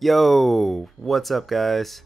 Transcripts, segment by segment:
Yo, what's up guys?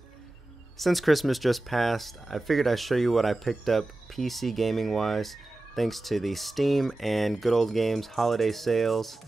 Since Christmas just passed, I figured I'd show you what I picked up PC gaming wise thanks to the Steam and Good Old Games holiday sales.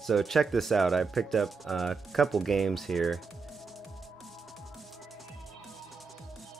So check this out, I picked up a couple games here.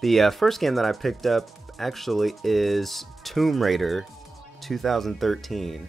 The uh, first game that I picked up actually is Tomb Raider 2013.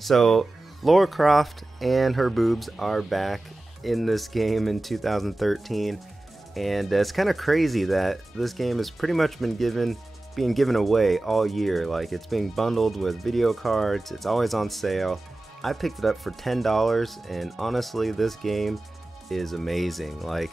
So Lara Croft and her boobs are back in this game in 2013 and it's kind of crazy that this game has pretty much been given being given away all year. Like it's being bundled with video cards it's always on sale. I picked it up for $10 and honestly this game is amazing. Like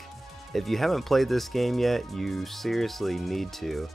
if you haven't played this game yet you seriously need to.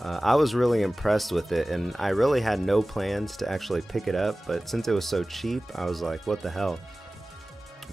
Uh, I was really impressed with it and I really had no plans to actually pick it up but since it was so cheap I was like what the hell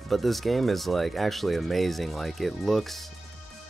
but this game is like actually amazing. Like it looks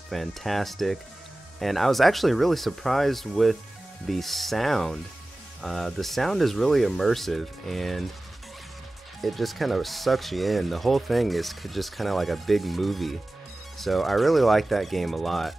fantastic. And I was actually really surprised with the sound. Uh, the sound is really immersive and it just kind of sucks you in. The whole thing is just kind of like a big movie. So I really like that game a lot.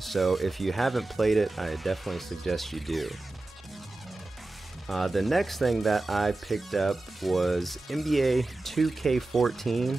So if you haven't played it I definitely suggest you do uh, the next thing that I picked up was NBA 2K14.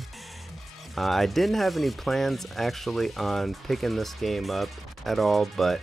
Uh, I didn't have any plans actually on picking this game up at all, but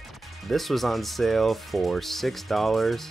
this was on sale for $6.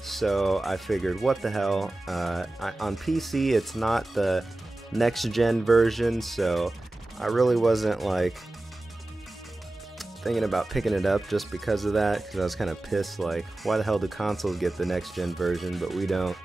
So I figured, what the hell? Uh, I, on PC, it's not the next gen version, so I really wasn't like thinking about picking it up just because of that because I was kind of pissed like why the hell do consoles get the next gen version but we don't?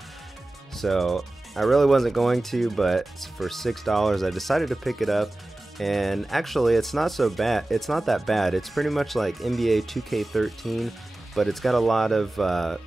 So I really wasn't going to but for six dollars I decided to pick it up. And actually it's not so bad it's not that bad. It's pretty much like NBA 2k13 but it's got a lot of uh,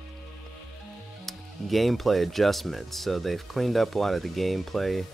gameplay adjustments. So they've cleaned up a lot of the gameplay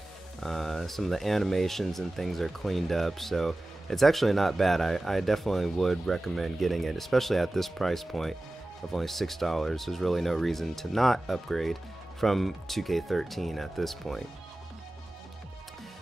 uh, some of the animations and things are cleaned up. So it's actually not bad. I, I definitely would recommend getting it, especially at this price point of only $6. There's really no reason to not upgrade from 2K13 at this point.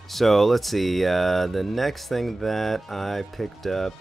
So let's see, uh, the next thing that I picked up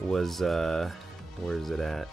was, uh, where is it at?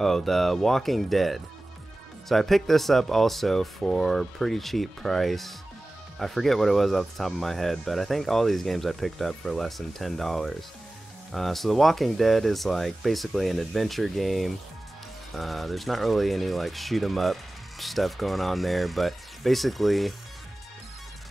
Oh, The Walking Dead. So I picked this up also for pretty cheap price. I forget what it was off the top of my head, but I think all these games I picked up for less than $10. Uh, so The Walking Dead is like basically an adventure game. Uh, there's not really any like shoot 'em up stuff going on there, but basically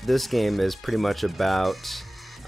this game is pretty much about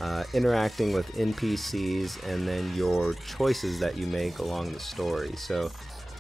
uh, interacting with NPCs and then your choices that you make along the story. So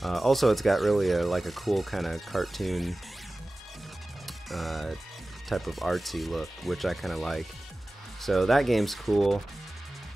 uh, also it's got really a, like a cool kind of cartoon uh, type of artsy look, which I kind of like. So that game's cool.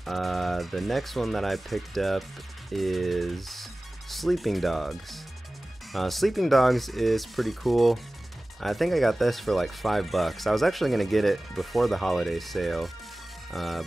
Uh, the next one that I picked up is Sleeping Dogs. Uh, Sleeping Dogs is pretty cool. I think I got this for like five bucks. I was actually gonna get it before the holiday sale, uh,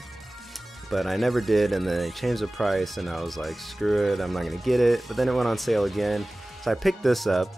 but I never did. And then they changed the price, and I was like, screw it, I'm not gonna get it. But then it went on sale again, so I picked this up.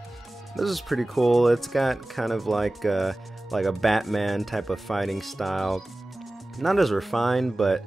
This is pretty cool. It's got kind of like uh, like a Batman type of fighting style. Not as refined, but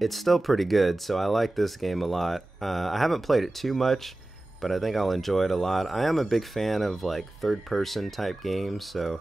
it's still pretty good, so I like this game a lot. Uh, I haven't played it too much, but I think I'll enjoy it a lot. I am a big fan of like third person type games, so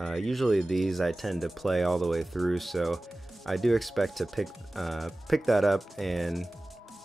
uh, usually these I tend to play all the way through, so I do expect to pick, uh, pick that up and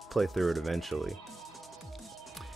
play through it eventually.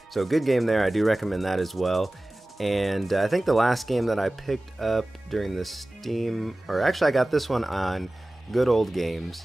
So good game there, I do recommend that as well. And uh, I think the last game that I picked up during the Steam, or actually I got this one on Good Old Games,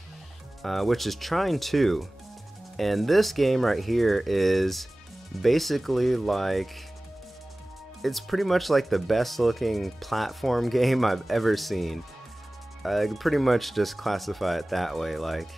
uh, which is Trine 2. And this game right here is basically like, it's pretty much like the best looking platform game I've ever seen. I can pretty much just classify it that way. Like,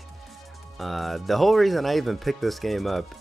uh, the whole reason I even picked this game up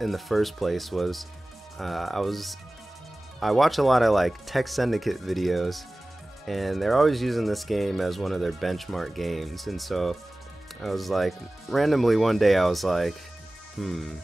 in the first place was uh, I was I watch a lot of like Tek Syndicate videos, and they're always using this game as one of their benchmark games. And so I was like, randomly one day I was like, hmm,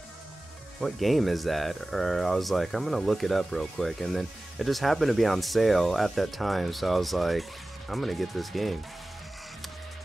what game is that? Or I was like, I'm gonna look it up real quick, and then it just happened to be on sale at that time. So I was like, I'm gonna get this game.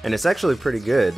And it's actually pretty good.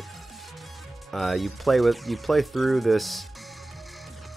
Uh, you play with you play through this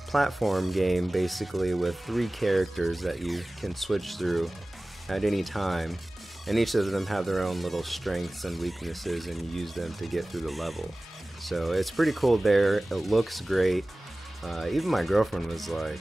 platform game basically with three characters that you can switch through at any time. And each of them have their own little strengths and weaknesses and you use them to get through the level. So it's pretty cool there. It looks great. Uh, even my girlfriend was like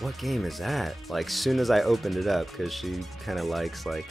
what game is that? Like soon as i opened it up because she kind of likes like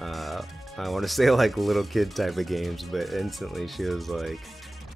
uh, i want to say like little kid type of games but instantly she was like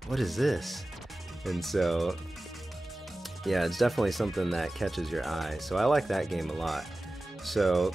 what is this? And so yeah, it's definitely something that catches your eye. So I like that game a lot. So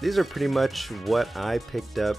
these are pretty much what I picked up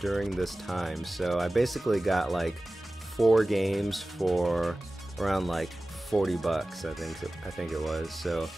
during this time. So I basically got like four games for around like 40 bucks, I think I think it was. So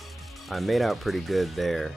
I made out pretty good there.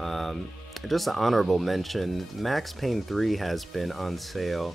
Um, just an honorable mention, Max Payne 3 has been on sale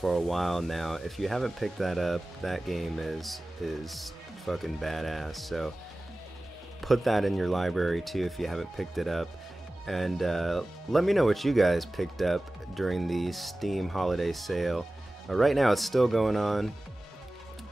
for a while now. If you haven't picked that up, that game is is fucking badass. So put that in your library too if you haven't picked it up. And uh, let me know what you guys picked up during the Steam holiday sale. Uh, right now it's still going on,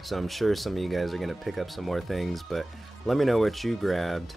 so I'm sure some of you guys are going to pick up some more things, but let me know what you grabbed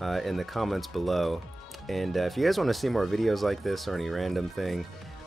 uh, in the comments below. And uh, if you guys want to see more videos like this or any random thing,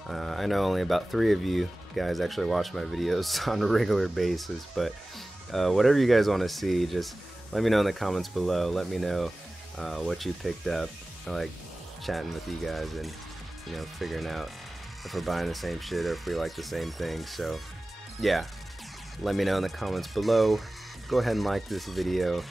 uh, I know only about three of you guys actually watch my videos on a regular basis, but uh, whatever you guys want to see, just let me know in the comments below. Let me know uh, what you picked up. I like chatting with you guys and you know figuring out if we're buying the same shit or if we like the same thing. So yeah, let me know in the comments below. Go ahead and like this video.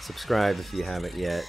Subscribe if you haven't yet.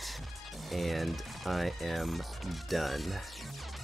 And I am done.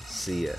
See ya.